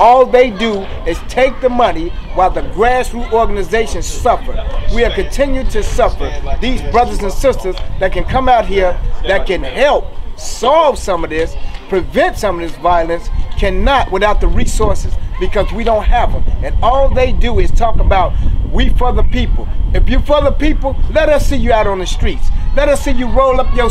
All they do is take the money while the grassroots organizations suffer. We are continuing to suffer. These brothers and sisters that can come out here that can help solve some of this, prevent some of this violence, cannot without the resources because we don't have them. And all they do is talk about we for the people. If you for the people, let us see you out on the streets. Let us see you roll up your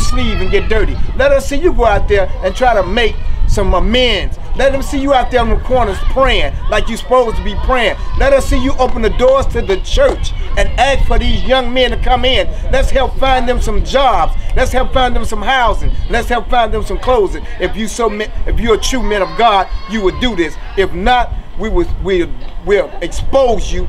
sleeve and get dirty. Let us see you go out there and try to make some amends. Let them see you out there in the corners praying like you're supposed to be praying. Let us see you open the doors to the church and ask for these young men to come in. Let's help find them some jobs. Let's help find them some housing. Let's help find them some clothing. If you so if you're a true man of God, you would do this. If not, we will we will expose you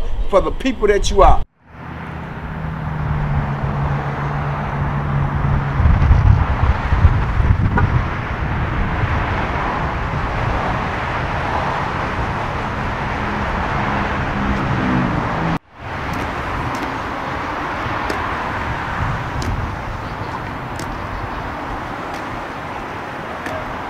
for the people that you are.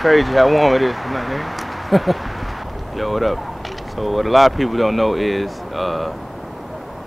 Crazy how warm it is tonight, man. Yo, what up? So what a lot of people don't know is uh,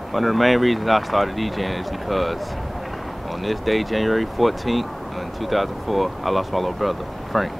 one of the main reasons I started DJing is because on this day, January 14th, in 2004, I lost my little brother, Frank.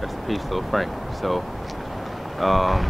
Rest in peace, little Frank. So um,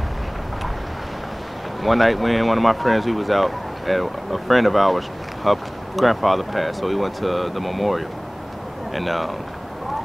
one night when one of my friends, we was out, at a, a friend of ours, her grandfather passed, so we went to the memorial. And um,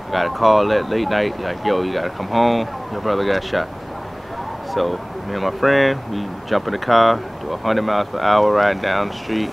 I got a call that late night, like, yo, you gotta come home, your brother got shot. So me and my friend, we jump in the car, do 100 miles per hour riding down the street,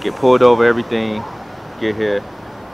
get pulled over, everything, get here,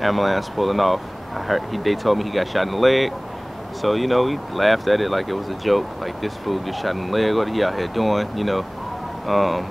ambulance pulling off. I heard he, they told me he got shot in the leg. So, you know, we laughed at it like it was a joke, like this fool get shot in the leg, what he out here doing, you know. Um,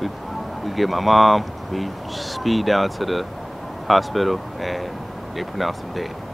we, we get my mom, we speed down to the hospital and they pronounced him dead.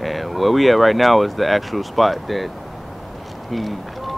And where we at right now is the actual spot that he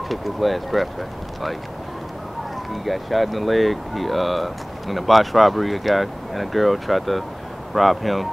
took his last breath at. Like he got shot in the leg. He uh in a botched robbery, a guy and a girl tried to rob him,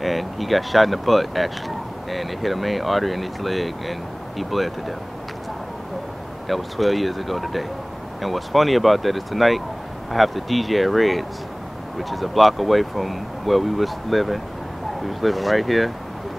and he got shot in the butt actually, and it hit a main artery in his leg, and he bled to death. That was 12 years ago today. And what's funny about that is tonight I have to DJ at Reds, which is a block away from where we was living. We was living right here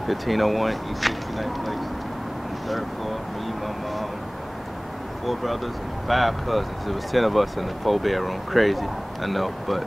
1501 East 69th Place, third floor. Me, my mom, four brothers, and five cousins. It was 10 of us in the four bedroom. Crazy, I know, but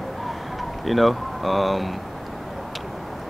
you know, um,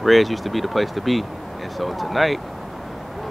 Reds used to be the place to be. And so tonight,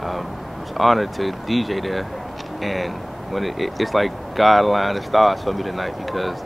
um, I was honored to DJ there. And when it, it, it's like God aligned the stars for me tonight because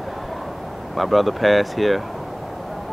my brother passed here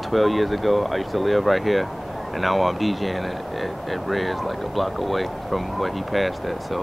12 years ago. I used to live right here and now I'm DJing at, at, at Reds like a block away from where he passed at. So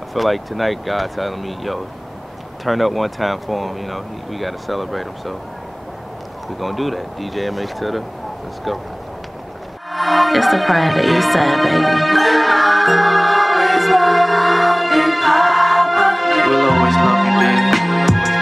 I feel like tonight God telling me, yo, turn up one time for him, you know, he, we got to celebrate him. So we're going to do that. DJ MH Tudor, let's go. It's the pride of the east side, baby. We'll always love you, baby.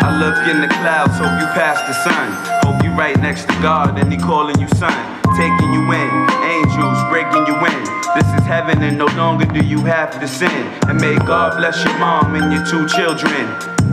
I look in the clouds, hope you pass the sun. Hope you right next to God, and he calling you son taking you in. Angels breaking you in. This is heaven, and no longer do you have to sin. And may God bless your mom and your two children,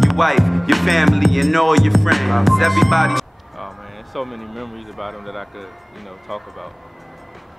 your wife, your family, and all your friends. Everybody. Oh man, there's so many memories about him that I could, you know, talk about.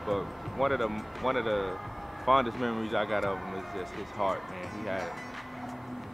But one of the one of the fondest memories I got of him is just his heart, man. He had,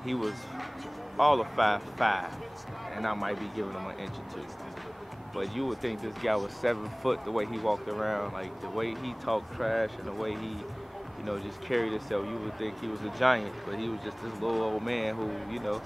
he was all of five five, and I might be giving him an inch or two. But you would think this guy was seven foot the way he walked around, like the way he talked trash and the way he, you know, just carried himself. You would think he was a giant, but he was just this little old man who, you know,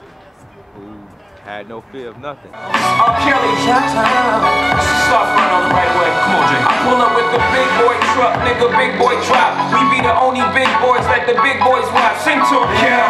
who had no fear of nothing. I'm Kelly. Start front on the right way. Come on, Jay. I pull up with the big boy truck, nigga, big boy drop. We be the only big boys let the big boys watch. Sing to him,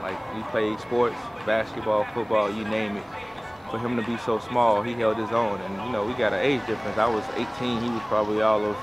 Like we played sports, basketball, football, you name it. For him to be so small, he held his own. And you know, we got an age difference. I was 18, he was probably all of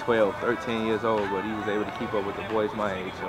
12, 13 years old, but he was able to keep up with the boys my age. So.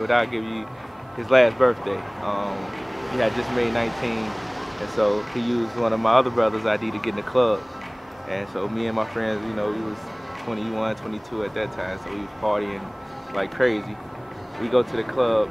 But I'll give you his last birthday. Um, he had just made 19, and so he used one of my other brothers' ID to get in the club. And so me and my friends, you know, we was 21, 22 at that time, so we was partying like crazy. We go to the club,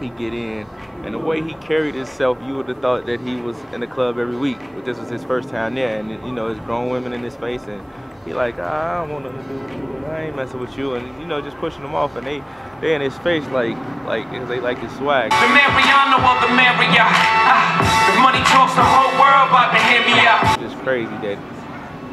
he get in, and the way he carried himself, you would have thought that he was in the club every week, but this was his first time there, and you know, there's grown women in his face, and he like, ah, I don't want nothing to do with you, I ain't messing with you, and you know, just pushing him off, and they, they in his face like, like, they like his swag. The Mariano of the Maria. Ah, the money talks the whole world about to hear me out. Just crazy that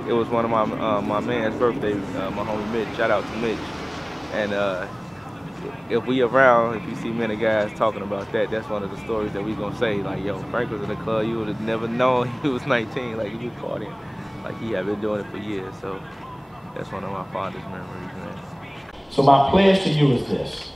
it was one of my uh, my man's birthday, uh, my homie Mitch. Shout out to Mitch. And uh, if we around, if you see many guys talking about that, that's one of the stories that we gonna say. Like, yo, Frank was in the club. You would have never known he was 19. Like he was partying. Like he had been doing it for years. So that's one of my fondest memories, man. So my pledge to you is this.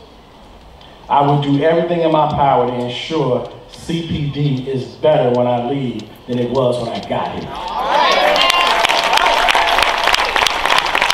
I will do everything in my power to ensure CPD is better when I leave than it was when I got here.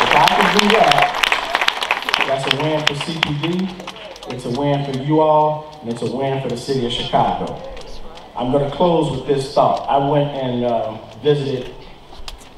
If I can that's a win for CPD, it's a win for you all, and it's a win for the city of Chicago. I'm gonna close with this thought. I went and um, visited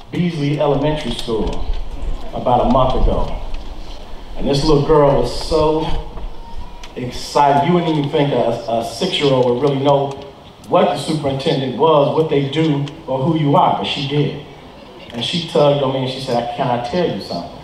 Beasley Elementary School about a month ago. And this little girl was so excited. You wouldn't even think a, a six-year-old would really know what the superintendent was, what they do, or who you are, but she did. And she tugged on me and she said, can I tell you something?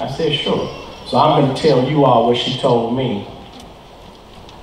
I said, sure. So I'm gonna tell you all what she told me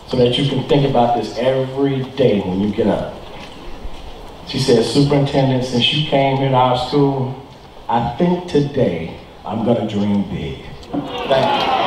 so that you can think about this every day when you get up. She said, Superintendent, since you came here to our school, I think today I'm gonna dream big. Thank you.